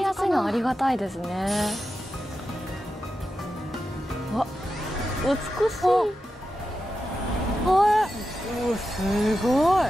りやすいのはありがたいですね。わ美しい。はいおすごい。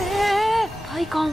えー、体感。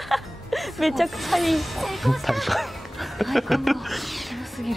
めちゃくちゃいい。体感体感が。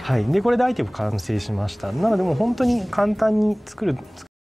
はい、でこれでアイテム完成しました。なのでもう本当に簡単に作る